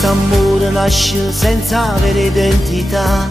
Quest'amore nasce senza avere identità.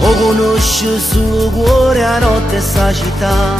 O conosce sul cuore a notte sta città.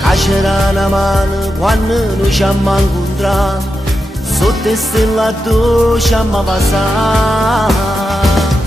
Cacerà una mano quando noi ci abbiamo incontrato Sotto stella dolce abbiamo passato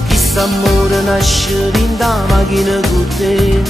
Quest'amore nasce in da macchina con te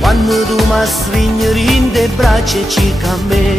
Quando tu mi stringi in te braccia circa a me.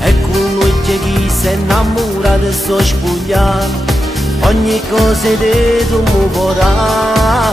E con l'occhio chi si innamorato e sto spogliando ogni cosa di tu mi vorrà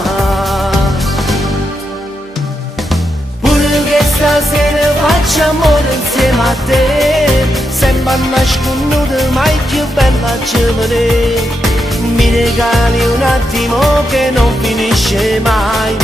pure che stasera faccio amore insieme a te sembra nasconuto mai più bella giovane. Mi regali un attimo che non finisce mai.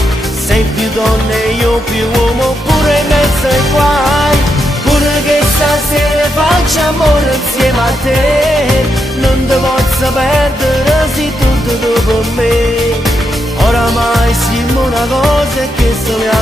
Sei più donna e io più uomo pure mezzo ai guai. Pure che stasera faccio amore insieme a te non ti posso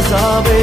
azabe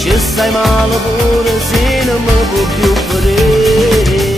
Ce să-i mală bună, zină mă buchiu părere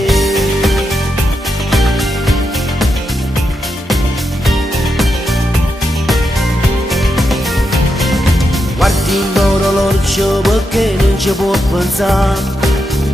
Din dorolor ce băche în ce pot pânța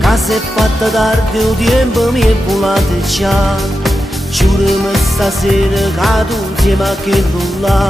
Ca se pată dar de udiem bă mie pula de cea Ciură mă sa seră ca dulce ma che nulla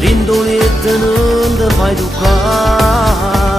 Rindul e tână toccare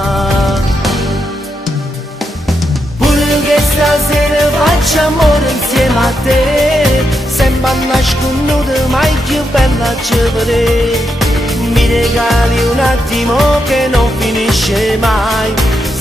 Pure che stasera faccio amore insieme a te Sembra nasconuta mai più bella giovane mi regali un attimo che non finisce mai.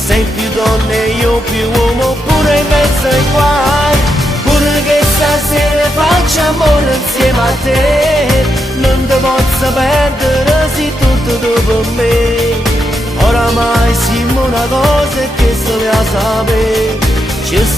Sei più donna e io più uomo pure in mezzo ai guai. Pure che stasera faccio amore insieme a te non ti posso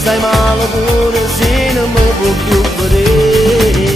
stai male bună zi nu mă bucur părere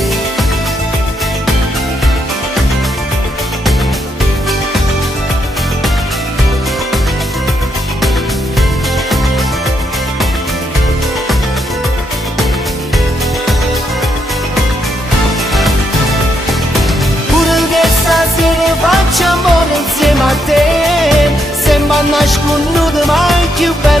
Se mba nash ku nu dhe ma kju per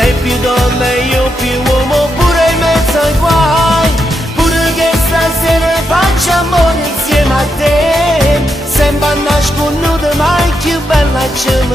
Sei più donna e io più uomo pure in mezzo ai guai Pure che stasera faccio amore insieme a te Sembra nasconuto mai più bella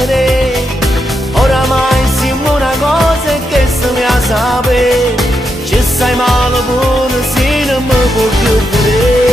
te Oramai siamo una cosa che se ne sapere ci stai male pure se non mi può più vedere